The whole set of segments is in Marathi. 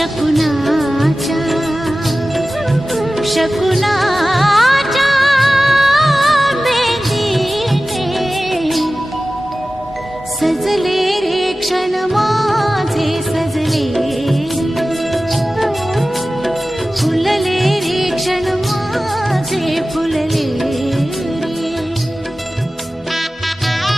सपना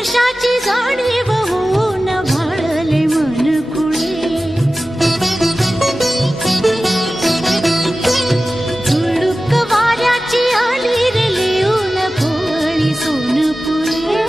स्पर्शाची जाणीव होऊन भाळले मन खुळे झुळूक वाऱ्याची आली रे लिहून भोळी सोनपुळे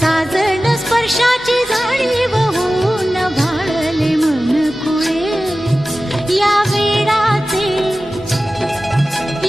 साजण स्पर्शाची जाणीव होऊन भाळले मन खुळे या वेळाचे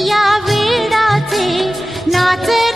या वेळाचे नाचे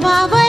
Zimbabwe.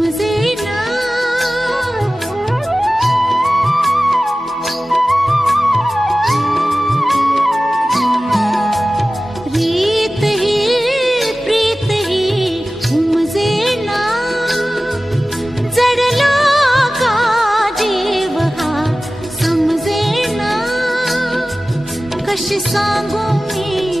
कशी सांगू मी?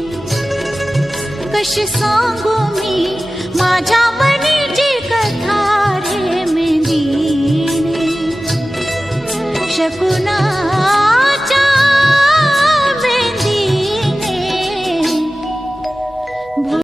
कशी सांगू मी? माझ्या